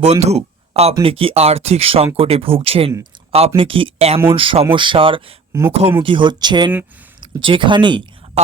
বন্ধু, আপনি কি আর্থিক সংকটে ভুগছেন? আপনি কি এমন সমস্যার মুখোমুখি হচ্ছেন যেখানে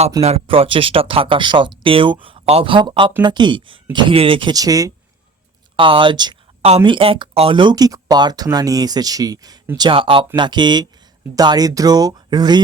আপনার প্রচেষ্টা থাকা সত্ত্বেও অভাব আপনাকে ঘিরে রেখেছে? আজ আমি এক অলৌকিক প্রার্থনা নিয়ে এসেছি, যা আপনাকে দারিদ্র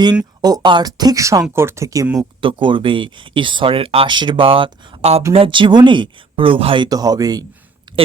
ঋণ ও আর্থিক সংকট থেকে মুক্ত করবে। ঈশ্বরের আশীর্বাদ আপনার জীবনে প্রবাহিত হবে।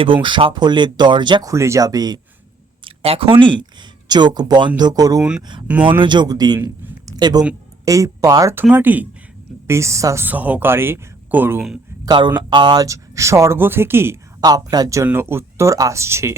এবং সাফল্যের দরজা খুলে যাবে। এখনই চোখ বন্ধ করুন, মনোযোগ দিন এবং এই প্রার্থনাটি বিশ্বাস সহকারে করুন, কারণ আজ স্বর্গ থেকে আপনার জন্য উত্তর আসছে।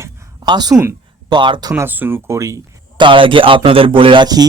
আসুন প্রার্থনা শুরু করি। তার আগে আপনাদের বলে রাখি,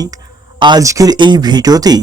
আজকের এই ভিডিওতে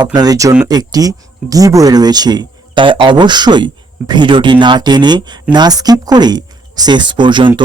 আপনাদের জন্য একটি গিবয়ে রয়েছে, তাই অবশ্যই ভিডিওটি না টেনে, না স্কিপ করে শেষ পর্যন্ত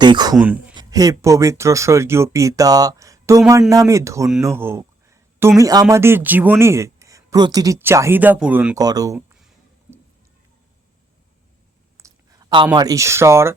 দেখুন। হে পবিত্র স্বর্গীয় পিতা, তোমার নামে ধন্য হোক। তুমি আমাদের জীবনের প্রতিটি চাহিদা পূরণ করো। আমার ঈশ্বর,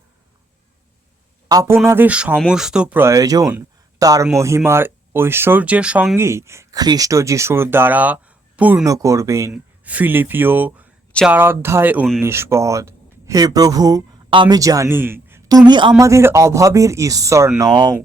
আপনাদের সমস্ত প্রয়োজন তার মহিমার ঐশ্বর্যের সঙ্গে খ্রিস্ট যিশুর দ্বারা পূর্ণ করবেন। ফিলিপিও চার অধ্যায় উনিশ পদ। হে প্রভু, আমি জানি, তুমি আমাদের অভাবের ঈশ্বর নও।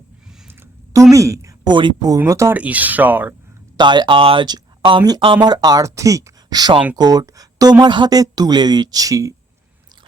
তুমি পরিপূর্ণতার ঈশ্বর। তাই আজ আমি আমার আর্থিক সংকট তোমার হাতে তুলে দিচ্ছি।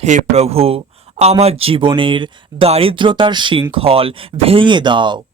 হে প্রভু, আমার জীবনের দারিদ্রতার শৃঙ্খল ভেঙে দাও।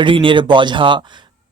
ঋণের বোঝা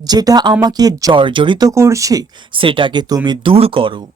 যেটা আমাকে জর্জরিত করছে, সেটাকে তুমি দূর করো।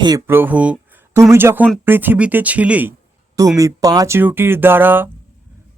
হে প্রভু, তুমি যখন পৃথিবীতে ছিলে, তুমি পাঁচ রুটির দ্বারা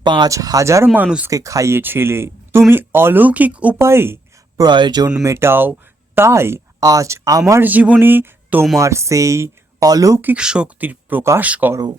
পাঁচ হাজার মানুষকে খাইয়েছিলে। তুমি অলৌকিক উপায়ে প্রয়োজন মেটাও। তাই আজ আমার জীবনে তোমার সেই অলৌকিক শক্তির প্রকাশ করো।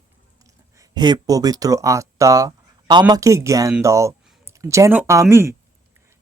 হে পবিত্র আত্মা, আমাকে জ্ঞান দাও, যেন আমি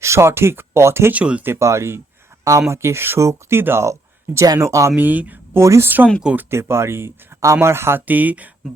সঠিক পথে চলতে পারি। আমাকে শক্তি দাও, যেন আমি পরিশ্রম করতে পারি। আমার হাতে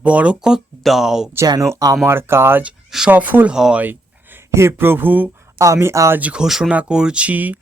বরকত দাও যেন আমার কাজ সফল হয়। হে প্রভু, আমি আজ ঘোষণা করছি,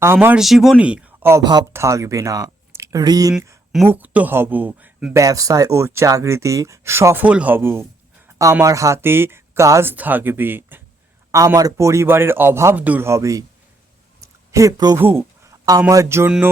আমার জীবনে অভাব থাকবে না। ঋণ মুক্ত হব, ব্যবসায় ও চাকরিতে সফল হব। আমার হাতে কাজ থাকবে, আমার পরিবারের অভাব দূর হবে। হে প্রভু, আমার জন্য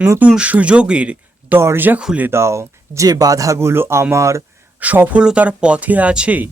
নতুন সুযোগের দরজা খুলে দাও। যে বাধাগুলো আমার সফলতার পথে আছে,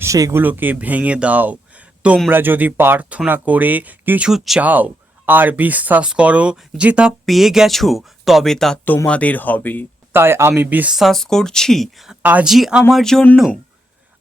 সেগুলোকে ভেঙে দাও। তোমরা যদি প্রার্থনা করে কিছু চাও আর বিশ্বাস করো যে তা পেয়ে গেছো, তবে তা তোমাদের হবে। তাই আমি বিশ্বাস করছি, আজই আমার জন্য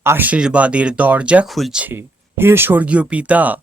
আশীর্বাদের দরজা খুলছে। হে স্বর্গীয় পিতা,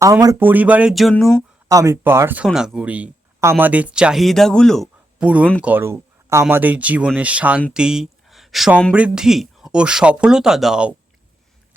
আমার পরিবারের জন্য আমি প্রার্থনা করি। আমাদের চাহিদাগুলো পূরণ করো, আমাদের জীবনে শান্তি, সমৃদ্ধি ও সফলতা দাও।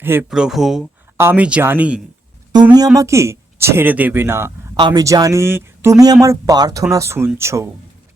হে প্রভু, আমি জানি তুমি আমাকে ছেড়ে দেবে না। আমি জানি তুমি আমার প্রার্থনা শুনছ।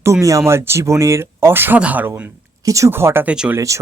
তুমি আমার জীবনের অসাধারণ কিছু ঘটাতে চলেছ।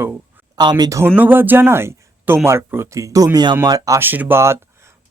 আমি ধন্যবাদ জানাই তোমার প্রতি। তুমি আমার আশীর্বাদ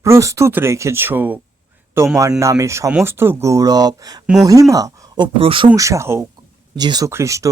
প্রস্তুত রেখেছ। তোমার নামে সমস্ত গৌরব, মহিমা ও প্রশংসা হোক। যীশু খ্রিস্ট,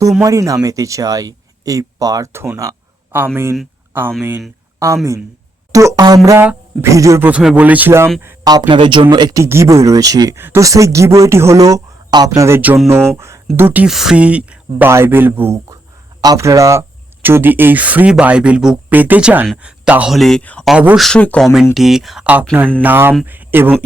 তোমারই নামেতে চাই এই প্রার্থনা। আমিন আমিন আমিন। তো আমরা ভিডিওর প্রথমে বলেছিলাম, আপনাদের জন্য একটি গিবই রয়েছে। তো সেই গিবইটি হলো আপনাদের জন্য দুটি ফ্রি বাইবেল বুক। আপনারা যদি এই ফ্রি বাইবেল বুক পেতে চান, তাহলে অবশ্যই কমেন্টে আপনার নাম এবং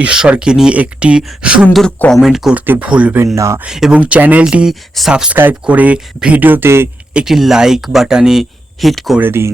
ঈশ্বরকে নিয়ে একটি সুন্দর কমেন্ট করতে ভুলবেন না এবং চ্যানেলটি সাবস্ক্রাইব করে ভিডিওতে একটি লাইক বাটনে হিট করে দিন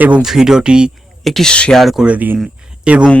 এবং ভিডিওটি একটি শেয়ার করে দিন এবং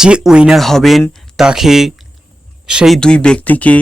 যে উইনার হবেন, তাকে সেই দুই ব্যক্তিকে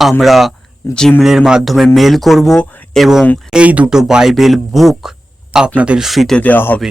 আমরা জিমেলের মাধ্যমে মেল করব এবং এই দুটো বাইবেল বুক আপনাদের ফ্রিতে দেওয়া হবে।